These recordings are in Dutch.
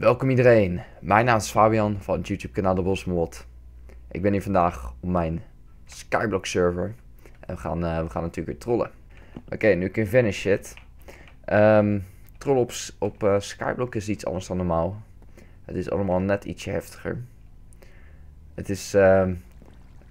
Welkom iedereen, mijn naam is Fabian van het YouTube kanaal De Bosmod. Ik ben hier vandaag op mijn Skyblock server en we gaan, uh, we gaan natuurlijk weer trollen. Oké, nu kun je vanish shit. Um, trollen op, op uh, Skyblock is iets anders dan normaal. Het is allemaal net ietsje heftiger. Het is, uh,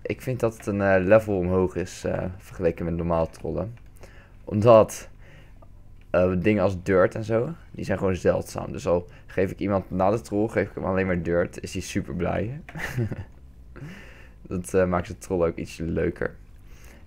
ik vind dat het een uh, level omhoog is vergeleken met normaal trollen. Omdat uh, dingen als dirt en zo, die zijn gewoon zeldzaam. Dus al geef ik iemand na de troll, geef ik hem alleen maar dirt, is hij super blij. dat uh, maakt de troll ook iets leuker.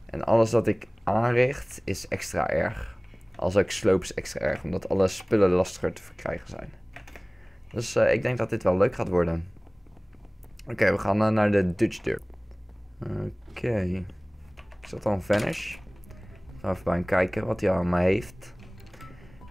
En alles wat ik aanricht is extra erg. Als ik sloop is extra erg, omdat alle spullen lastiger te verkrijgen zijn. Dus uh, ik denk dat dit wel leuk gaat worden. Oké, we gaan naar de Dutch deur. Oké. Okay. Is dat dan Vanish? Even bij hem kijken wat hij allemaal heeft.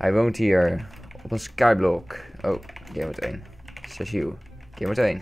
Hij woont hier op een skyblock. Oh, game 1. Sessiu. Game 1.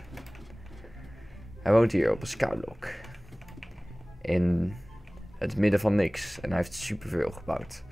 Hij woont hier op een skyblock. In het midden van niks. En hij heeft superveel gebouwd.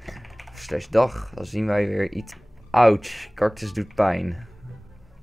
Slash dag. Dan zien wij weer iets. Ouch. Cactus doet pijn.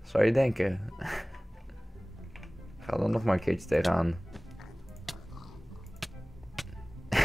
Zou je denken. Ga dan nog maar een keertje tegenaan.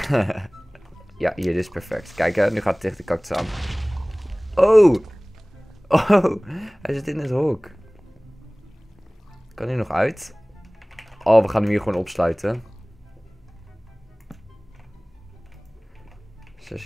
ja, hier, is perfect. Kijk, nu gaat het tegen de cactus aan. Oh! Oh! Hij zit in het hok. Kan hij nog uit? Oh, we gaan hem hier gewoon opsluiten.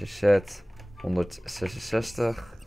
set 166.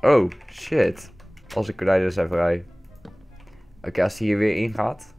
Oh, shit. Als ik konijnen zijn vrij. Oké, als hij hier weer ingaat,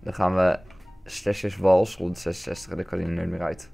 dan gaan we slashes wals 166 en dan kan hij er nooit meer uit.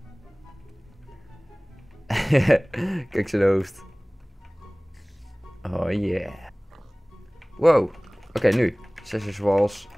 Kijk zijn hoofd. Oh yeah. Wow. Oké, nu. Sessions walls.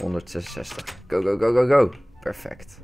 166. Go, go, go, go, go. Perfect.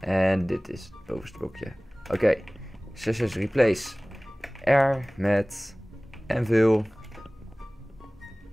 En dit is het bovenste blokje. Oké. Okay. Sessions replace. R met veel.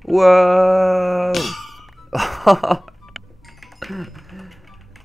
Wow.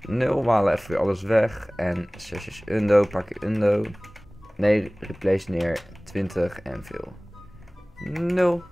Nul malen even alles weg. En sessions undo. Pak je undo. Nee, replace neer. 20 en veel. 0.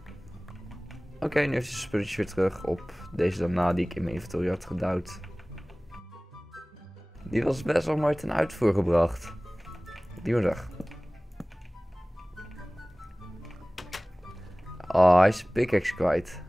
Oké, nu heeft hij zijn spulletjes weer terug op deze daarna die ik in mijn inventory had gedouwd. Die was best wel mooi ten uitvoer gebracht. Die dag. Oh, hij is pickaxe kwijt.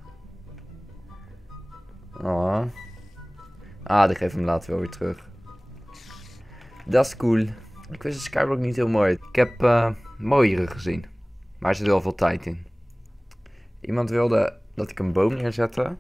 Oh. Ah, die geef hem later wel weer terug. Dat is cool. Ik wist de Skyblock niet heel mooi. Ik heb uh, mooiere gezien. Maar er zit wel veel tijd in. Iemand wilde dat ik een boom neerzette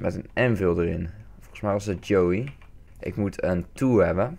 met een anvil erin. Volgens mij was het Joey. Ik moet een tool hebben.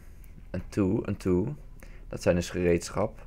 Een tool, een tool. Dat zijn dus gereedschap.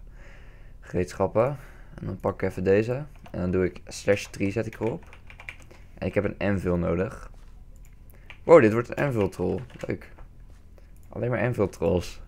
Gereedschappen. En dan pak ik even deze. En dan doe ik slash 3 zet ik erop. En ik heb een anvil nodig. Wow, dit wordt een anvil troll. Leuk. Alleen maar anvil trolls.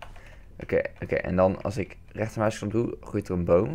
Oké, oké. En dan als ik rechtermuisknop doe, groeit er een boom.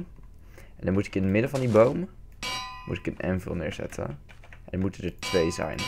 En dan moet ik in het midden van die boom moet ik een anvil neerzetten. En moeten er twee zijn.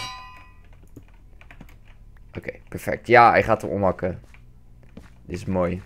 Oké, perfect. Ja, hij gaat hem omhakken. Dit is mooi.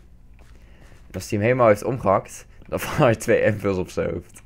En als hij hem helemaal heeft omgehakt, dan vallen er twee anvils op zijn hoofd.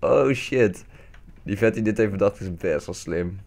Oh shit. Die vet die dit heeft bedacht is best wel slim.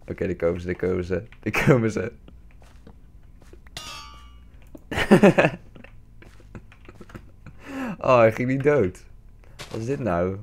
Oké, okay, komen ze, daar komen ze. Daar komen ze. oh, hij ging niet dood. Wat is dit nou?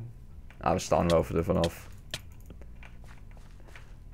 Ah, we staan wel er vanaf.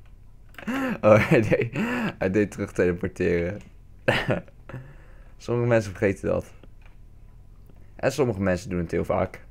Oh, hij deed, hij deed terug teleporteren. sommige mensen vergeten dat. En sommige mensen doen het heel vaak.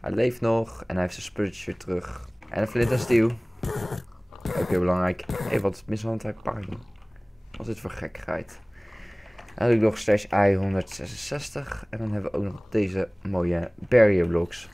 Hij leeft nog en hij heeft zijn spulletjes weer terug. En een flint en steel. Ook heel belangrijk. Hé, hey, wat mishandelt hij paarden? Wat is dit voor gekkigheid? Dan doe ik nog slash i 166. En dan hebben we ook nog deze mooie barrier blocks.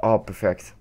Oh, perfect.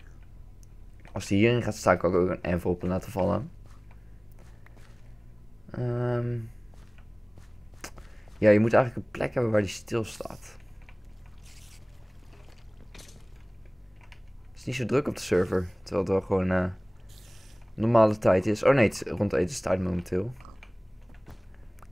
Als die hierin gaat kan ik ook een envelope laten vallen. Um, ja, je moet eigenlijk een plek hebben waar die stilstaat. Het is niet zo druk op de server. Terwijl het wel gewoon uh, normale tijd is. Oh nee, het is rond etenstijd momenteel.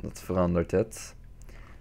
Dat verandert het.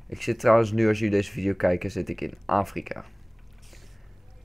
Ik zit trouwens nu, als jullie deze video kijken, zit ik in Afrika.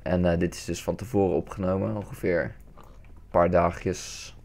En eh, dit is dus van tevoren opgenomen, ongeveer een paar dagjes.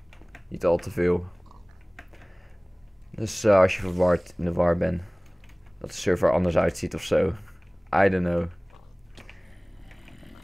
Niet al te veel. Dus uh, als je verward in de war bent, dat de server anders uitziet of zo. I don't know.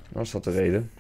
Dan is dat de reden.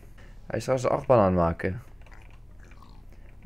Hij is trouwens de achtbaan aan maken.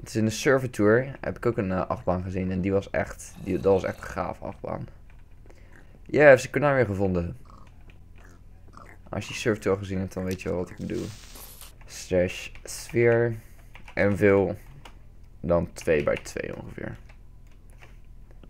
Het is in de server tour heb ik ook een uh, achtbaan gezien en die was echt, die, dat was echt een gaaf achtbaan. Ja, heeft zijn kanaal weer gevonden. Als je server tour gezien hebt, dan weet je wel wat ik bedoel. Slash sfeer en veel dan 2 bij 2 ongeveer.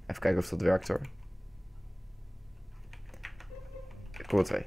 Even kijken of dat werkt hoor. Ik hoor 2.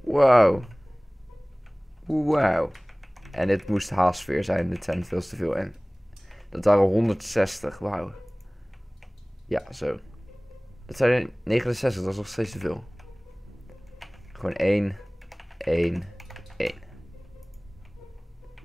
Wow. Wow. En dit moest haarsfeer zijn. Dit zijn veel te veel. En dat waren 160. Wauw. Ja, zo. Dat zijn 69. Dat is nog steeds te veel. Gewoon 1, 1, 1.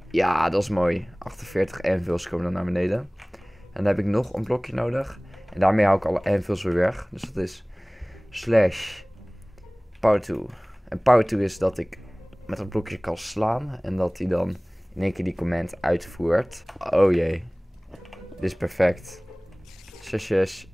Ja, dat is mooi. 48 envils komen dan naar beneden. En dan heb ik nog een blokje nodig. En daarmee hou ik alle envils weer weg. Dus dat is slash power 2. En power 2 is dat ik met dat blokje kan slaan. En dat hij dan in één keer die command uitvoert. Oh jee. Dit is perfect. 6, 6.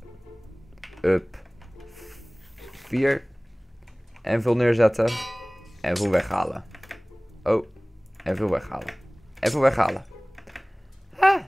Up. 4. En veel neerzetten. En veel weghalen. Oh. En veel weghalen. En veel weghalen. Ah.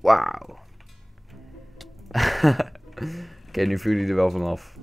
Wauw. Oké, nu vuur jullie er wel vanaf.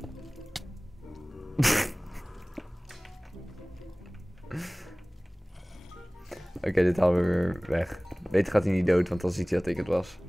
Oké, dit halen we weer weg. Beter gaat hij niet dood, want dan ziet hij dat ik het was.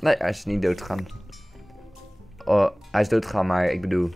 Nee, hij is niet dood gegaan. Oh, hij is dood gegaan, maar ik bedoel...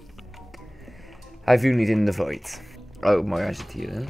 Hij viel niet in de void. Oh, mooi, hij zit hier, hè.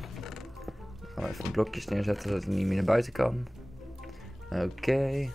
Gaan we even blokjes neerzetten, zodat hij niet meer naar buiten kan. Oké.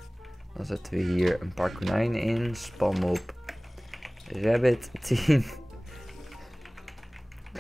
Dan zetten we hier een paar konijnen in. Spam op Rabbit 10.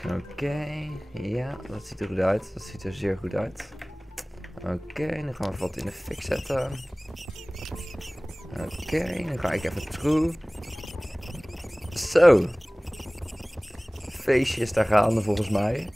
Oké, ja, dat ziet er goed uit. Dat ziet er zeer goed uit. Oké, dan gaan we wat in de fik zetten. Oké, dan ga ik even true. Zo. Feestje is daar gaande volgens mij.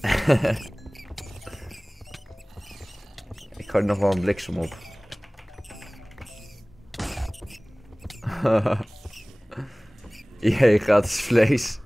ik gooi nog wel een bliksem op. Jee, gratis vlees.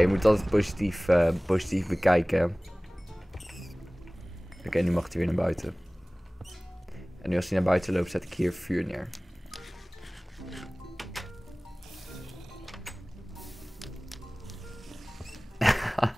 Je moet altijd positief, uh, positief bekijken. Oké, nu mag hij weer naar buiten. En nu als hij naar buiten loopt, zet ik hier vuur neer.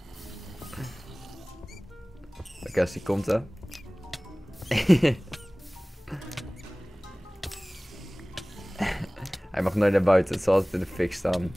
Oké, als die komt, hè. Hij mag nooit naar buiten, het zal altijd in de fik staan.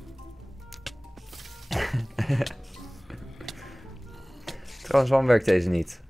Trouwens, waarom werkt deze niet?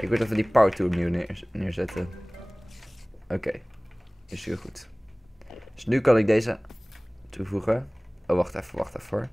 Ik wil even die power tool opnieuw neerzetten. Oké, is heel goed. Dus nu kan ik deze toevoegen. Oh, wacht even, wacht even hoor.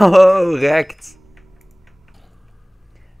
Oh, rekt.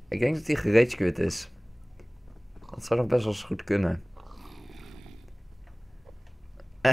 Ik denk dat hij gereedsquit is. Dat zou nog best wel eens goed kunnen.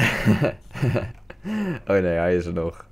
oh nee, hij is er nog.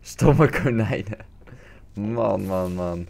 Stomme konijnen. Man, man, man.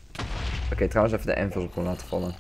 Oké, trouwens even de envels op laten vallen.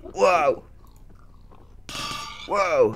Wow. Wow.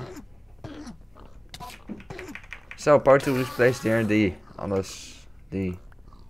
Zo, power to replace hier die. Anders die.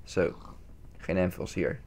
Zo. Geen envels hier.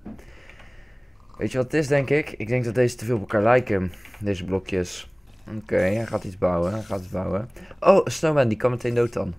Weet je wat het is, denk ik? Ik denk dat deze te veel op elkaar lijken. Deze blokjes. Oké, hij gaat iets bouwen. Hij gaat iets bouwen. Oh, Snowman, die kan meteen dood dan.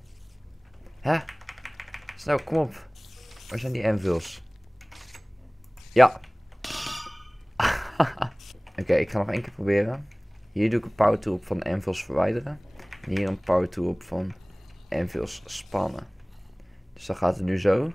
Hè? Snow, kom op. Waar zijn die anvils? Ja. Oké, ik ga nog één keer proberen. Hier doe ik een power tool op van anvils verwijderen. En hier een power tool op van anvils spannen. Dus dan gaat het nu zo.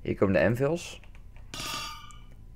Hier komen de anvils.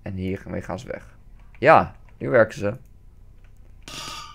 En hier gaan ze weg. Ja, nu werken ze.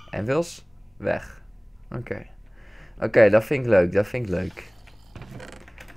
En Wils? Weg. Oké. Oké, dat vind ik leuk. Dat vind ik leuk.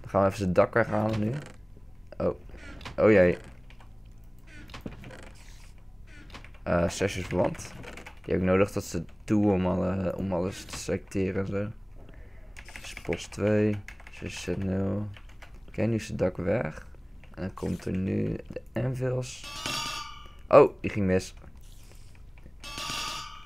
Dan gaan we even zijn dak weghalen nu. Oh. Oh jee. uh, sessies verwant. Die heb ik nodig, dat ze toe om, om alles te selecteren en zo. Dus post 2, 0. Oké, nu is het dak weg. En dan komt er nu de anvils. Oh, die ging mis.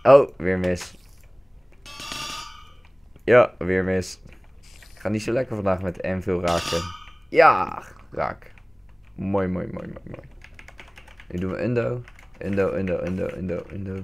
Oh, weer mis. Ja, weer mis. Ga niet zo lekker vandaag met de anvil raken. Ja, raak. Mooi, mooi, mooi, mooi, mooi. Nu doen we Undo. Undo, Undo, Undo, Undo, Undo.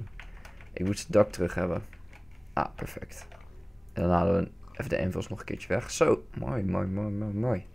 Ik moet het dak terug hebben. Ah, perfect. En dan halen we even de anvils nog een keertje weg. Zo, mooi, mooi, mooi, mooi, mooi.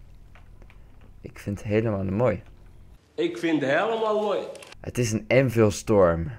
Ik vind het helemaal mooi. Ik vind het helemaal mooi. Het is een Anvil Storm.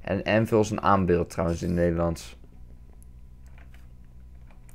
En Anvil is een aanbeeld trouwens in het Nederlands.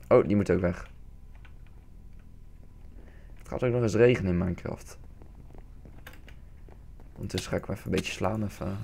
Oh, die moet ook weg. Het gaat ook nog eens regenen in Minecraft. Ondertussen ga ik hem even een beetje slaan. Even,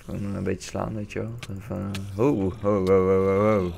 even een beetje slaan, weet je wel. Even, ho, ho, ho, ho, ho.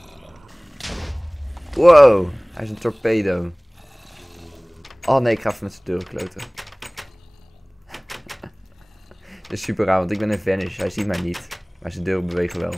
Wow, hij is een torpedo. Oh nee, ik ga even met zijn deur kloten. Dit is super raar, want ik ben een vanish. Hij ziet mij niet. Maar zijn deuren bewegen wel.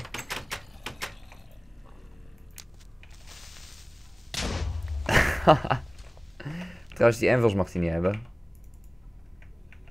Trouwens, die envels mag hij niet hebben.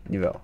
Die wel.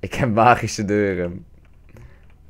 Ik heb magische deuren.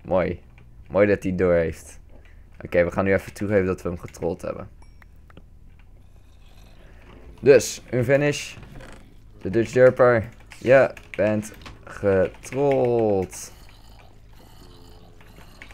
Mooi. Mooi dat hij door heeft. Oké, we gaan nu even toegeven dat we hem getrold hebben. Dus, een finish. De Dutch Derper. Je bent getrold.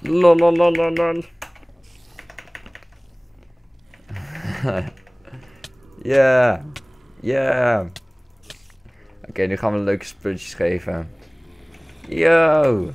Lololololol. Ja. Ja. Oké, nu gaan we leuke spulletjes geven. Yo.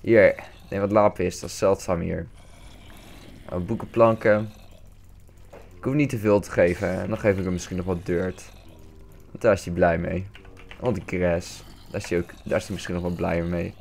Hier. Nee, wat lapis. Dat is zeldzaam hier. Oh, boekenplanken. Ik hoef niet te veel te geven. En dan geef ik hem misschien nog wat dirt. Want daar is hij blij mee. Want die grass. Daar is hij, ook, daar is hij misschien nog wat blijer mee.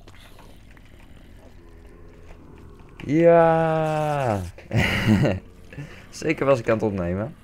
Ja. Zeker was ik aan het opnemen.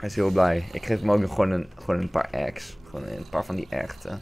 Hij is heel blij. Ik geef hem ook nog gewoon een, gewoon een paar eggs. Gewoon een paar van die echte.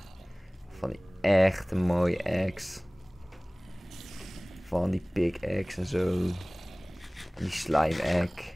Van die echte mooie eggs. Van die eggs en zo. Die slime egg.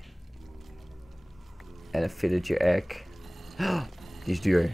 En een villager egg. Die is duur.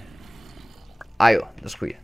Ah joh, dat is goed.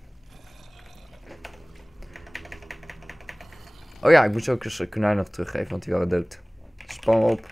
Oh ja, ik moet ze ook eens konijn nog teruggeven, want die waren dood. Span op.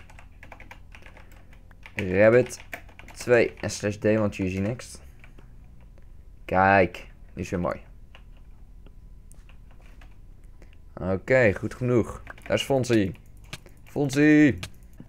Rabbit 2 en slash D, want you next. Kijk, is weer mooi. Oké, goed genoeg. Daar is Fonzie. Fonzie!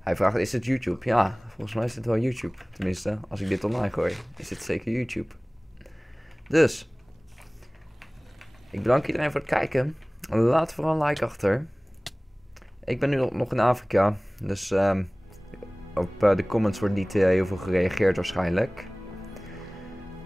Hij vraagt, is het YouTube? Ja, volgens mij is het wel YouTube. Tenminste, als ik dit online gooi, is het zeker YouTube. Dus, ik bedank iedereen voor het kijken. Laat vooral een like achter. Ik ben nu nog in Afrika, dus um, op uh, de comments wordt niet uh, heel veel gereageerd waarschijnlijk.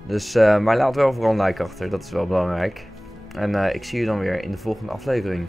Dus, uh, maar laat wel vooral een like achter, dat is wel belangrijk. En ik zie je dan weer in de volgende aflevering.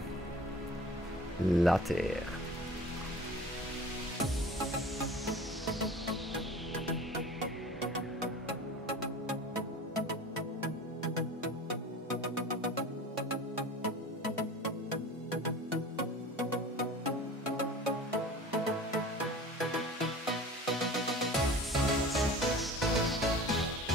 Later.